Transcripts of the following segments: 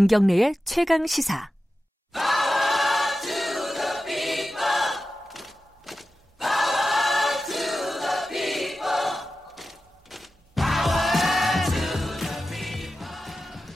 김경래의 최강 시사.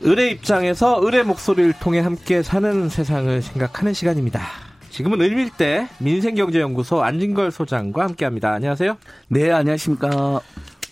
을의 입장에서 을의 목소리를 통해 함께 사는 세상을 생각하는 시간입니다. 지금은 을밀대 민생경제연구소 안진걸 소장과 함께합니다. 안녕하세요. 네, 안녕하십니까.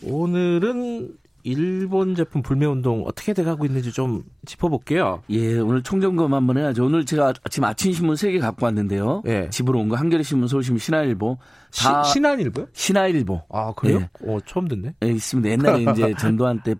오늘은 일본 제품 불매운동 어떻게 돼가고 있는지 좀 짚어볼게요. 예, 오늘 총점검 한번 해야죠. 오늘 제가 지금 아침 신문 3개 갖고 왔는데요. 예. 집으로 온 거 한겨레 신문, 서울신문, 신화일보. 다 시, 신한일보요? 신화일보. 아 그래요? 예. 어, 처음 듣네. 예, 있습니다. 옛날에 이제 전두환 때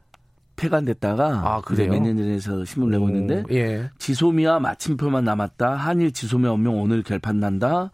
폐간됐다가 아, 그래요? 몇년 전에서 신문을 내고 있는데 예. 지소미아 마침표만 남았다. 한일 지소미아 운명 오늘 결판 난다.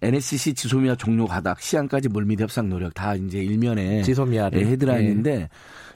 NSC 지소미아 종료 가닥 시안까지 물밑 협상 노력 다 이제 일면에 지소미아를 헤드라인인데 예.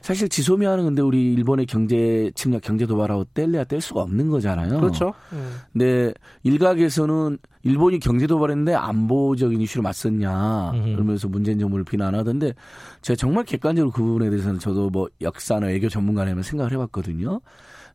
사실 지소미아는 근데 우리 일본의 경제 침략 경제 도발하고 뗄래야 뗄 수가 없는 거잖아요. 그렇죠. 음. 근데 일각에서는 일본이 경제 도발했는데 안보적인 이슈로 맞섰냐 음. 그러면서 문재인 정부를 비난하던데 제가 정말 객관적으로 그 부분에 대해서는 저도 뭐 역사나 외교 전문가라면 생각을 해봤거든요.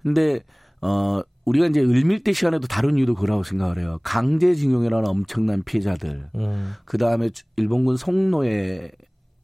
근데 어 우리가 이제 을밀대 시간에도 다른 이유도 그라고 생각을 해요. 강제징용이라는 엄청난 피해자들, 음. 그 다음에 일본군 송로의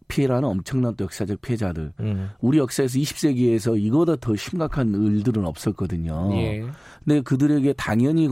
피해라는 엄청난 또 역사적 피해자들. 음. 우리 역사에서 20세기에서 이거보다 더 심각한 일들은 없었거든요. 예. 근데 그들에게 당연히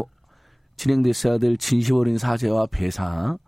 진행됐어야 될 진심 어린 사죄와 배상,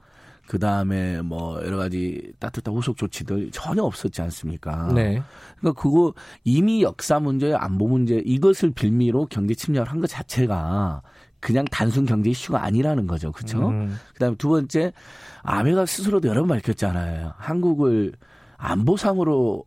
그 다음에 뭐 여러 가지 따뜻한 후속 조치들 전혀 없었지 않습니까? 네. 그러니까 그거 이미 역사 문제, 안보 문제 이것을 빌미로 경제 침략을 한 것 자체가 그냥 단순 경제 이슈가 아니라는 거죠. 그렇죠? 음. 그다음에 두 번째 아베가 스스로도 여러 번 밝혔잖아요. 한국을 안보상으로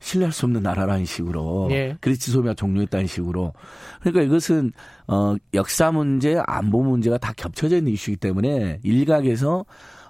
신뢰할 수 없는 나라라는 식으로 예. 그래서 지소미아 종료했다는 식으로 그러니까 이것은 어 역사 문제 안보 문제가 다 겹쳐져 있는 이슈이기 때문에 일각에서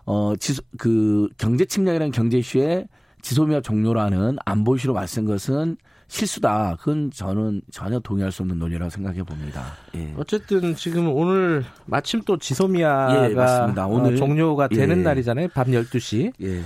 어 지소 그 경제 침략이라는 경제 이슈에 지소미아 종료라는 안보 이슈로 맞선 것은 실수다. 그건 저는 전혀 동의할 수 없는 논리라고 생각해 봅니다. 예. 어쨌든 지금 오늘 마침 또 지소미아가 예, 맞습니다. 오늘 어, 종료가 되는 예. 날이잖아요. 밤 12시. 예.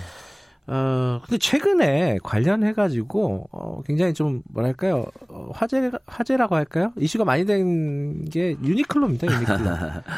어, 근데 최근에 관련해 가지고 어, 굉장히 좀 뭐랄까요? 어, 화제 화제라고 할까요? 이슈가 많이 된 게 유니클로입니다. 유니클로.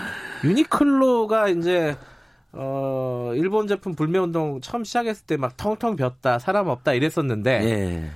유니클로가 이제 어, 일본 제품 불매 운동 처음 시작했을 때 막 텅텅 ቢ었다. 사람 없다 이랬었는데 예.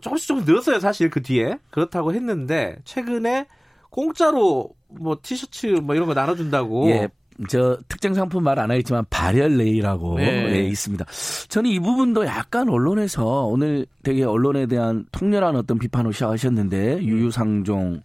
조금씩 조금 늘었어요, 사실 그 뒤에. 그렇다고 했는데 최근에 공짜로 뭐 티셔츠 뭐 이런 거 나눠준다고. 예. 저 특정 상품 말 안 하겠지만 발열레이라고 네. 네, 있습니다. 저는 이 부분도 약간 언론에서 오늘 되게 언론에 대한 통렬한 어떤 비판을 시작하셨는데 음. 유유상종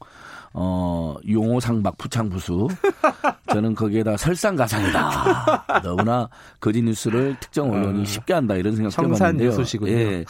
어, 용호상박 부창부수. 저는 거기에다 설상가상이다. 너무나 거짓 뉴스를 특정 언론이 아. 쉽게 한다 이런 생각 해봤는데요. 뉴스시군요. 예.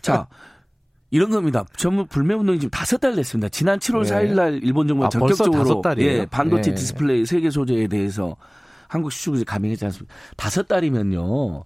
자, 이런 겁니다. 전부 불매운동이 지금 다섯 달 됐습니다. 지난 7월 네. 4일 날 일본 정부가 아, 전격적으로 예, 반도체 네. 디스플레이 세 개 소재에 대해서 한국 수출을 감행했지 않습니까? 다섯 달이면요.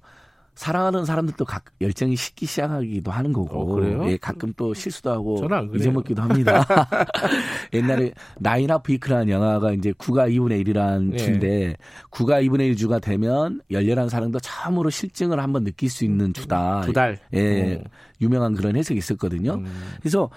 사랑하는 사람들도 각 열정이 식기 시작하기도 하는 거고, 어, 예, 가끔 또 실수도 하고 잊어먹기도 합니다. 옛날에 Nine Half Week라는 영화가 이제 9와 2분의 1이라는 예. 주인데 9와 2분의 1 주가 되면 열렬한 사랑도 처음으로 싫증을 한번 느낄 수 있는 주다. 두 달. 예, 오. 유명한 그런 해석이 있었거든요. 음. 그래서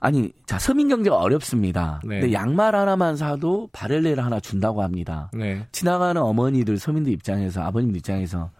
아니, 자, 서민 경제가 어렵습니다. 네. 근데 양말 하나만 사도 바렐레를 하나 준다고 합니다. 네. 지나가는 어머니들, 서민들 입장에서, 아버님들 입장에서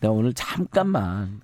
내가 오늘 잠깐만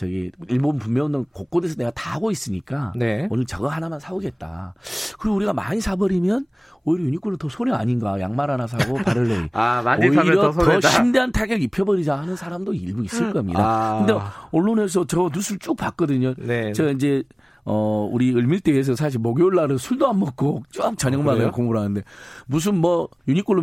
저기 일본 분명운동 곳곳에서 내가 다 하고 있으니까 네. 오늘 저거 하나만 사오겠다. 그리고 우리가 많이 사버리면 오히려 유니클로 더 손해 아닌가 양말 하나 사고 바를레 아, 오히려 더, 더 심대한 타격 입혀버리자 하는 사람도 일부 있을 겁니다. 아. 근데 언론에서 저 뉴스를 쭉 봤거든요. 네. 저 이제 어, 우리 을밀대에서 사실 목요일 날은 술도 안 먹고 쭉 저녁만 어, 공부를 하는데 무슨 뭐 유니클로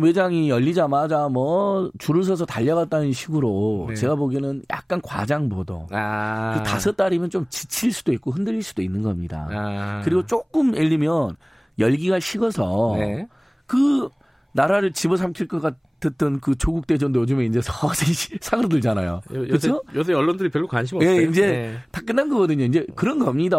매장이 열리자마자 뭐 줄을 서서 달려갔다는 식으로 네. 제가 보기에는 약간 과장 보도. 아. 그 다섯 달이면 좀 지칠 수도 있고 흔들릴 수도 있는 겁니다. 아. 그리고 조금 엘리면 열기가 식어서 네. 그 나라를 집어삼킬 것 같, 듣던 그 조국 대전도 요즘에 이제 서서히 사그러들잖아요. 요새, 요새 언론들이 별로 관심 없어요. 예, 이제 네. 다 끝난 거거든요. 이제 그런 겁니다.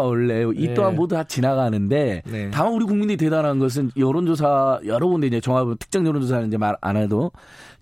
원래 이 네. 또한 모두 다 지나가는데 네. 다만 우리 국민이 대단한 것은 여론조사 여러 군데 이제 종합 특정 여론조사는 이제 말 안 해도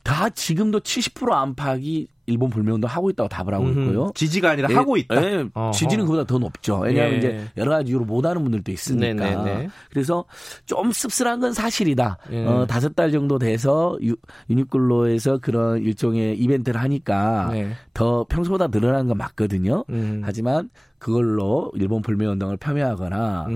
다 지금도 70% 안팎이 일본 불매운동 하고 있다고 답을 하고 있고요. 지지가 아니라 예, 하고 있다. 예, 지지는 그보다 더 높죠. 왜냐하면 예. 이제 여러 가지 이유로 못하는 분들도 있으니까. 네네네. 네, 네. 그래서 좀 씁쓸한 건 사실이다. 예. 어, 다섯 달 정도 돼서 유, 유니클로에서 그런 일종의 이벤트를 하니까 네. 더 평소보다 늘어난 건 맞거든요. 음. 하지만 그걸로 일본 불매운동을 폄훼하거나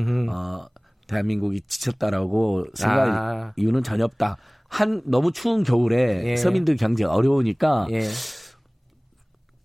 어, 대한민국이 지쳤다라고 생각 아. 이유는 전혀 없다. 한 너무 추운 겨울에 예. 서민들 경제 어려우니까 예.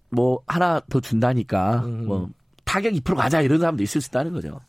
뭐 하나 더 준다니까 음. 뭐 타격 2% 가자 이런 사람도 있을 수 있다는 거죠.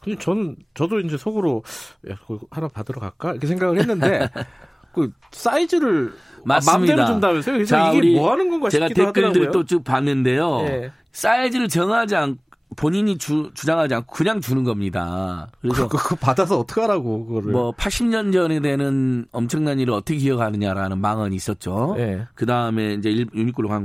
근데 저는 저도 이제 속으로 야, 하나 받으러 갈까 이렇게 생각을 했는데 그 사이즈를 맞습니다. 마음대로 준다면서요? 그래서 자, 이게 뭐 하는 건가 제가 댓글들을 또 쭉 봤는데요. 네. 사이즈를 정하지 않고 본인이 주, 주장하지 않고 그냥 주는 겁니다. 그래서 그거 받아서 어떻게 하라고 그거를. 뭐 80년 전에 되는 엄청난 일을 어떻게 기억하느냐라는 망언이 있었죠. 네. 그 다음에 이제 유니클로 간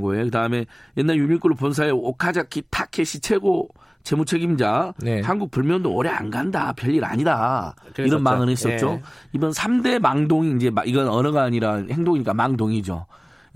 거예요. 그 다음에 옛날 유니클로 본사의 오카자키 타케시 최고 재무 책임자 네. 한국 불면도 오래 안 간다. 별일 아니다. 그랬었죠. 이런 망언을 했었죠. 네. 이번 3대 망동이 이제 이건 언어가 아니라 행동이니까 망동이죠.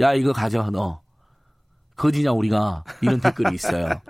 야 이거 가져 너. 거지냐 우리가 이런 댓글이 있어요.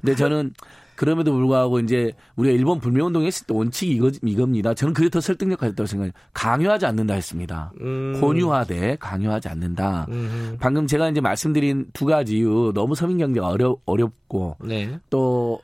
근데 저는 그럼에도 불구하고 이제 우리가 일본 불매운동 했을 때 원칙이 이거, 이겁니다. 저는 그게 더 설득력 가졌다고 생각해요. 강요하지 않는다 했습니다. 음. 권유하되 강요하지 않는다. 음. 방금 제가 이제 말씀드린 두 가지 이유 너무 서민 경제가 어려, 어렵고 네. 또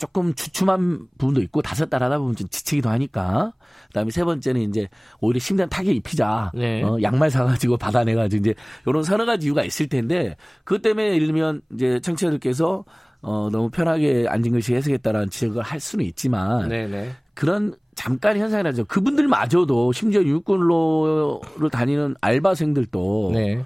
조금 주춤한 부분도 있고 다섯 달 하다 보면 좀 지치기도 하니까 그다음에 세 번째는 이제 오히려 심장 타격 입히자 네. 어, 양말 사가지고 받아내가지고 이제 이런 서너 가지 이유가 있을 텐데 그것 때문에 예를 들면 이제 청취자들께서 어, 너무 편하게 앉은 것이 해석했다라는 지적을 할 수는 있지만 네네. 네. 그런 잠깐 현상이라죠. 그분들마저도 심지어 육군로를 다니는 알바생들도 네.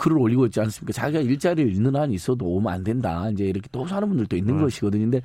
글을 올리고 있지 않습니까? 자기가 일자리를 잃는 한이 있어도 오면 안 된다. 이제 이렇게 또 사는 분들도 있는 음. 것이거든요. 근데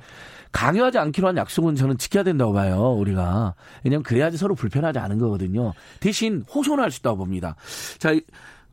강요하지 않기로 한 약속은 저는 지켜야 된다고 봐요. 우리가. 왜냐하면 그래야지 서로 불편하지 않은 거거든요. 대신 호소할 수 있다고 봅니다. 자,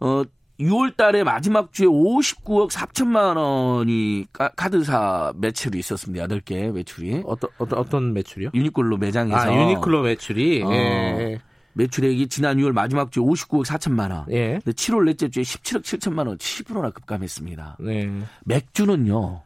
어, 6월 달에 마지막 주에 59억 4천만 원이 카드사 매출이 있었습니다. 8개 매출이. 어떤, 어떤, 어떤 매출이요? 유니클로 매장에서. 아, 유니클로 매출이? 어. 예. 매출액이 지난 6월 마지막 주 59억 4천만 원. 예. 근데 7월 넷째 주에 17억 7천만 원, 10%나 급감했습니다. 네. 맥주는요.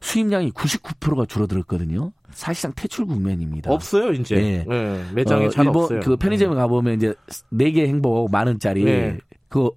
수입량이 99%가 줄어들었거든요. 사실상 퇴출 국면입니다. 없어요, 이제. 네. 네. 매장에 어, 잘 일본 없어요. 그 편의점에 네. 가보면 이제 4개 행복 만 원짜리 네. 그거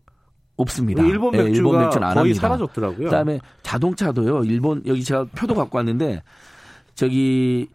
없습니다. 일본 맥주가 네, 일본 맥주는 안 거의 합니다. 사라졌더라고요. 그다음에 자동차도요. 일본 여기 제가 표도 갖고 왔는데 저기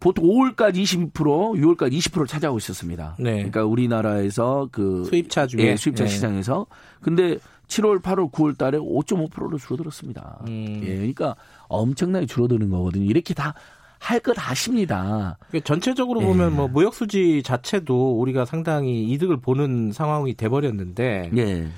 보통 5월까지 22%, 6월까지 20%를 차지하고 있었습니다. 네. 그러니까 우리나라에서 그 수입차 중에 예, 수입차 네. 시장에서 근데 7월, 8월, 9월 달에 5.5%로 줄어들었습니다. 음. 예, 그러니까 엄청나게 줄어드는 거거든요. 이렇게 다 할것 아십니다. 그러니까 전체적으로 예. 보면 뭐 무역 수지 자체도 우리가 상당히 이득을 보는 상황이 돼 버렸는데 예.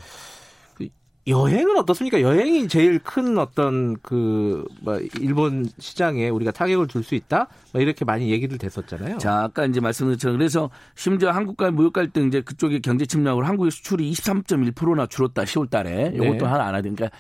여행은 어떻습니까? 여행이 제일 큰 어떤 그뭐 일본 시장에 우리가 타격을 줄 수 있다? 뭐 이렇게 많이 얘기를 됐었잖아요. 자, 아까 이제 말씀드린 것처럼 그래서 심지어 한국과의 무역 갈등 이제 그쪽의 경제 침략으로 한국의 수출이 23.1%나 줄었다 10월 달에. 네. 이것도 네. 하나 안 하니까 그러니까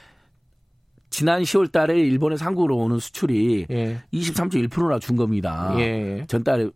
지난 10월 달에 일본에서 한국으로 오는 수출이 예. 23.1%나 준 겁니다. 예. 전달에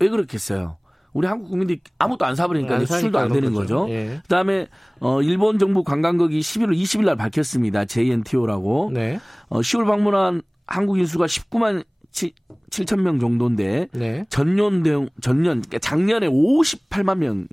왜 그렇겠어요? 우리 한국 국민들이 아무것도 안 사버리니까 안 수출도 안 되는 거죠. 예. 그다음에 어 일본 정부 관광국이 11월 20일 날 밝혔습니다. JNTO라고. 네. 어 10월 방문한 한국인 수가 19만 7, 7천 명 정도인데 네. 전년 대용 전년 그러니까 작년에 58만 명에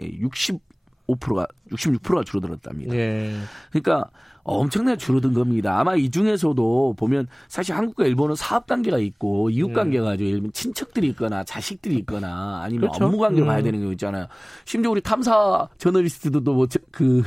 65%가 66%가 줄어들었답니다. 예. 그러니까 엄청나게 줄어든 겁니다. 아마 이 중에서도 보면 사실 한국과 일본은 사업 관계가 있고 이웃 네. 관계가 아주 예를 들면 친척들이 있거나 자식들이 있거나 아니면 그렇죠? 업무 관계로 음. 봐야 되는 경우 있잖아요. 심지어 우리 탐사 저널리스트도 뭐그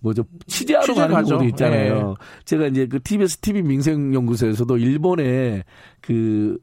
뭐죠 취재하러 취재 가는 경우도 있잖아요. 네. 제가 이제 그 TBS TV 민생연구소에서도 일본의 그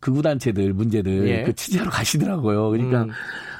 극우 단체들 문제들 예. 그 취재하러 가시더라고요. 그러니까 음.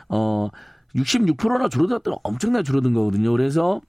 어 66%나 줄어들었던 엄청나게 줄어든 거거든요. 그래서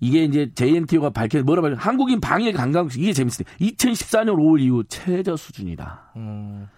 이게 이제 JNTO가 밝혀 뭐라 말해 한국인 방일 관광 이게 재밌어요. 2014년 5월 이후 최저 수준이다. 음.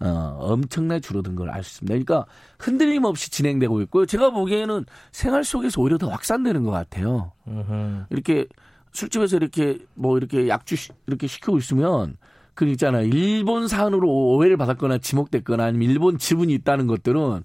어, 엄청나게 줄어든 걸 알 수 있습니다. 그러니까 흔들림 없이 진행되고 있고요. 제가 보기에는 생활 속에서 오히려 더 확산되는 것 같아요. 으흠. 이렇게 술집에서 이렇게 뭐 이렇게 약주 이렇게 시키고 있으면 그 있잖아요. 일본 산으로 오해를 받았거나 지목됐거나 아니면 일본 지분이 있다는 것들은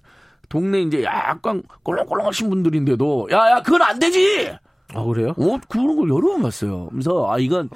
동네 이제 약간 꼴렁꼴렁하신 분들인데도 야야 그건 안 되지. 아 그래요? 어 그런 걸 여러 번 봤어요. 그래서 아 이건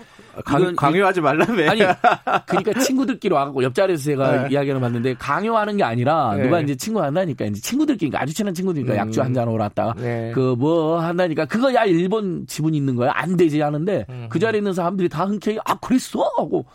강, 이건, 강요하지 말라며. 아니 그러니까 친구들끼리 와갖고 옆자리에서 제가 네. 이야기를 봤는데 강요하는 게 아니라 네. 누가 이제 친구 한다니까 이제 친구들끼리 아주 친한 친구들이니까 음. 약주 한 잔 오랐다. 네. 그뭐 한다니까 그거 야 일본 지분 있는 거야 안 되지 하는데 음. 그 자리에 있는 사람들이 다 흔쾌히 아 그랬어 하고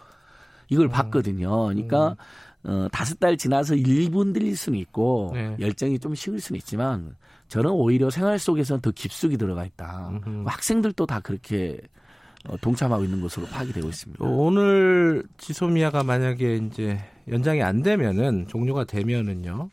이걸 음. 봤거든요. 그러니까. 음. 어, 다섯 달 지나서 일본 들릴 수는 있고 네. 열정이 좀 식을 수는 있지만 저는 오히려 생활 속에서는 더 깊숙이 들어가 있다. 음흠. 학생들도 다 그렇게 어, 동참하고 있는 것으로 파악이 되고 있습니다. 오늘 지소미아가 만약에 이제 연장이 안 되면은 종료가 되면은요.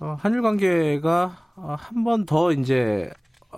어, 한일 관계가 어, 한번 더 이제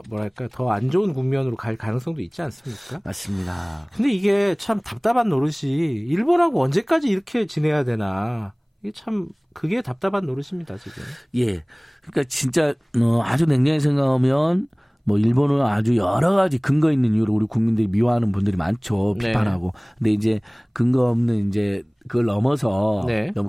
뭐랄까 더 안 좋은 국면으로 갈 가능성도 있지 않습니까? 맞습니다. 근데 이게 참 답답한 노릇이 일본하고 언제까지 이렇게 지내야 되나 이게 참 그게 답답한 노릇입니다 지금. 예, 그러니까 진짜 어, 아주 냉정히 생각하면 뭐 일본은 아주 여러 가지 근거 있는 이유로 우리 국민들이 미워하는 분들이 많죠 네. 비판하고. 네. 근데 이제 근거 없는 이제 그걸 넘어서 네. 너무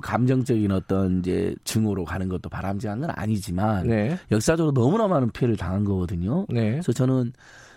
감정적인 어떤 이제 증오로 가는 것도 바람직한 건 아니지만 네. 역사적으로 너무나 많은 피해를 당한 거거든요. 네. 그래서 저는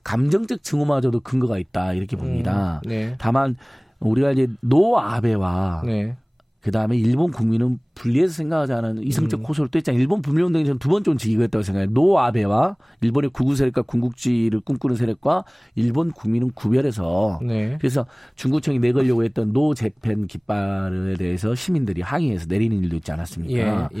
감정적 증오마저도 근거가 있다 이렇게 봅니다. 음, 네. 다만 우리가 이제 No 아베와 네. 그 다음에 일본 국민은 분리해서 생각하지 않은 이성적 음. 호소를 또 했잖아요. 일본 불매운동이 저는 두 번째 온지 이거였다고 생각해요. No 아베와 일본의 극우 세력과 군국주의를 꿈꾸는 세력과 일본 국민은 구별해서 네. 그래서 중구청이 내걸려고 했던 No Japan 깃발에 대해서 시민들이 항의해서 내리는 일도 있지 않았습니까? 예,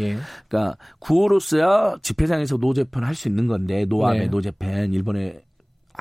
예. 그러니까 구호로서야 집회장에서 No Japan 할 수 있는 건데 No 아베, 네. No Japan 일본의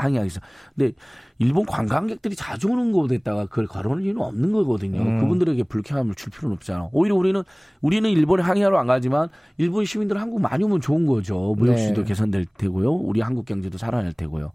항의하기 위해서. 근데 일본 관광객들이 자주 오는 곳에다가 그걸 걸어놓을 이유는 없는 거거든요. 음. 그분들에게 불쾌함을 줄 필요는 없잖아. 오히려 우리는 우리는 일본에 항의하러 안 가지만 일본 시민들 한국 많이 오면 좋은 거죠. 무역수도 네. 개선될 테고요. 우리 한국 경제도 살아날 테고요.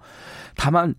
다만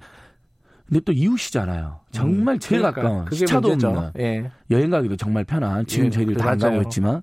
근데 또 이웃이잖아요. 정말 음, 제일 그러니까, 가까운 시차도 없는 예. 여행 가기도 정말 편한 지금 예, 저희들 다 안 가고 있지만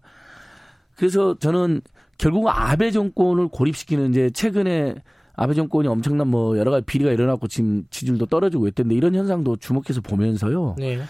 그래서 저는 결국 아베 정권을 고립시키는 이제 최근에 아베 정권이 엄청난 뭐 여러 가지 비리가 일어났고 지금 지지율도 떨어지고 있던데 이런 현상도 주목해서 보면서요. 네.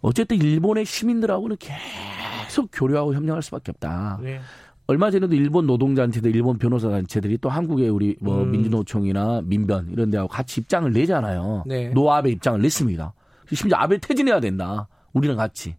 어쨌든 일본의 시민들하고는 계속 교류하고 협력할 수밖에 없다. 네. 얼마 전에도 일본 노동단체들, 일본 변호사 단체들이 또 한국의 우리 뭐 음. 민주노총이나 민변 이런 데하고 같이 입장을 내잖아요. 네. 노아베 입장을 냈습니다. 심지어 아베 퇴진해야 된다. 우리랑 같이.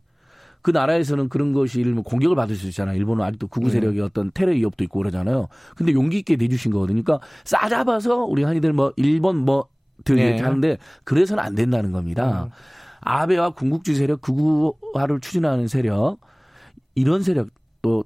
그 나라에서는 그런 것이 일면 공격을 받을 수 있잖아요. 일본은 아직도 구구 네. 세력의 네. 어떤 테러 위협도 있고 그러잖아요. 근데 용기 있게 내주신 거거든요. 그러니까 싸잡아서 우리 한이들 뭐 일본 뭐들 네. 이렇게 하는데 그래서는 안 된다는 겁니다. 음. 아베와 군국주의 세력, 극우화를 추진하는 세력 이런 세력 또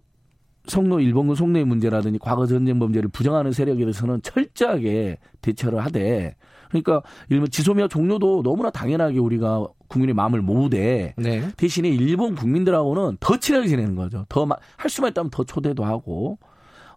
성노 일본군 속내의 문제라든지 과거 전쟁 범죄를 부정하는 세력에 대해서는 철저하게 대처를 하되 그러니까 일본 지소미아 종료도 너무나 당연하게 우리가 국민의 마음을 모으되 네. 대신에 일본 국민들하고는 더 친하게 지내는 거죠. 더 할 수만 있다면 더 초대도 하고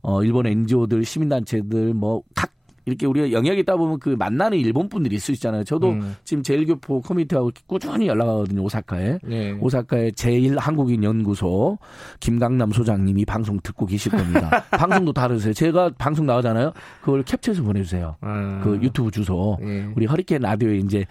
어 일본 NGO들 시민단체들 뭐 각 이렇게 우리가 영역에 있다 보면 그 만나는 일본 분들이 있을 수 있잖아요. 저도 음. 지금 제일교포 커뮤니티하고 꾸준히 연락하거든요. 오사카에. 네. 오사카의 제일 한국인 연구소 김강남 소장님이 방송 듣고 계실 겁니다. 방송도 다르세요. 제가 방송 나오잖아요. 그걸 캡처해서 보내주세요. 음. 그 유튜브 주소. 네. 우리 허리케인 라디오에 이제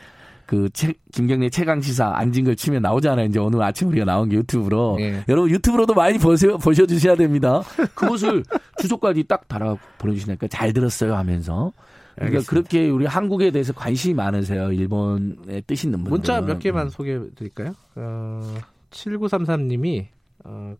그 채, 김경래 최강 시사 앉은 걸 치면 나오잖아요. 이제 오늘 아침 우리가 나온 게 유튜브로. 예. 여러분 유튜브로도 많이 보세요. 보셔 주셔야 됩니다. 그것을 주소까지 딱 달아 보내주시니까 잘 들었어요 하면서. 그러니까 알겠습니다. 그렇게 우리 한국에 대해서 관심이 많으세요. 일본의 뜻 있는 분들. 문자 몇 개만 소개해 드릴까요? 어, 7933님이 어,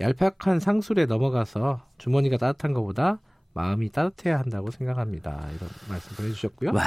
얄팍한 상술에 넘어가서 주머니가 따뜻한 것보다 마음이 따뜻해야 한다고 생각합니다. 이런 말씀 보내주셨고요. 와.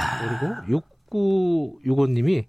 그리고 6965님이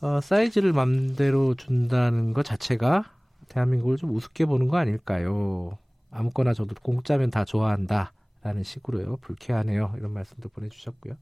어, 사이즈를 맘대로 준다는 것 자체가 대한민국을 좀 우습게 보는 거 아닐까요? 아무거나 저도 공짜면 다 좋아한다. 라는 식으로요. 불쾌하네요. 이런 말씀도 보내주셨고요.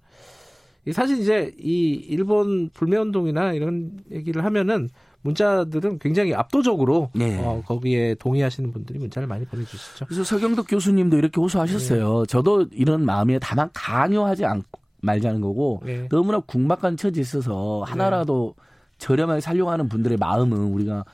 사실 이제 이 일본 불매운동이나 이런 얘기를 하면은 문자들은 굉장히 압도적으로 네. 어, 거기에 동의하시는 분들이 문자를 많이 보내주시죠. 그래서 서경덕 교수님도 이렇게 호소하셨어요. 네. 저도 이런 마음에 다만 강요하지 않고 말자는 거고 네. 너무나 궁박한 처지에 있어서 하나라도 네. 저렴하게 살려고 하는 분들의 마음은 우리가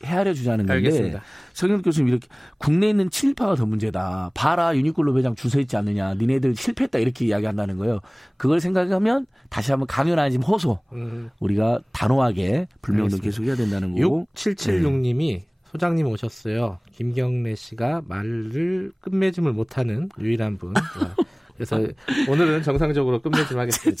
헤아려 주자는 건데 알겠습니다. 성현 교수님 이렇게 국내에 있는 친일파가 더 문제다. 봐라 유니클로 매장 주서 있지 않느냐. 니네들 실패했다 이렇게 이야기한다는 거예요. 그걸 생각하면 다시 한번 강연하지 호소 음. 우리가 단호하게 불명도 계속 해야 된다는 거고. 6776님이 네. 소장님 오셨어요. 김경래 씨가 말을 끝맺음을 못하는 유일한 분. 그래서 오늘은 정상적으로 끝맺음 하겠습니다.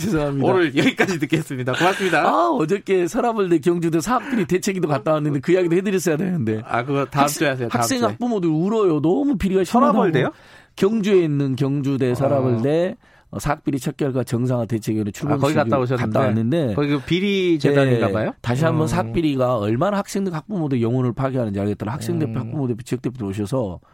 죄송합니다. 오늘 여기까지 듣겠습니다. 고맙습니다. 아, 어저께 서라벌대 경주대 사학들이 대책위도 갔다 왔는데 그 이야기도 해드렸어야 되는데. 아, 그거 다음 학생, 주에 하세요. 다음 학생 학부모들 울어요. 너무 비리가 심하다고. 서라벌대요? 경주에 있는 경주대 서라벌대 아. 어, 사학비리 첫 결과 정상화 대책위원회 출범 아, 거기 갔다 오셨는데 갔다 왔는데 거기 그 비리 재단인가 네, 봐요. 다시 한번 어. 사학비리가 얼마나 학생들 학부모들 영혼을 파괴하는지 알겠더라. 학생 대표, 음. 학부모 대표, 지역 대표 오셔서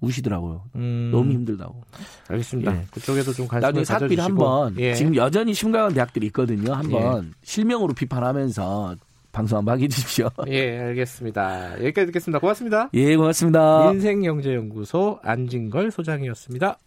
우시더라고요. 음. 너무 힘들다고. 알겠습니다. 예. 그쪽에도 좀 관심을 나중에 사학비리 한번 예. 지금 여전히 심각한 대학들이 있거든요. 한번 예. 실명으로 비판하면서 방송 한번 하게 해주십시오. 예, 알겠습니다. 여기까지 듣겠습니다. 고맙습니다. 예, 고맙습니다. 인생경제연구소 안진걸 소장이었습니다.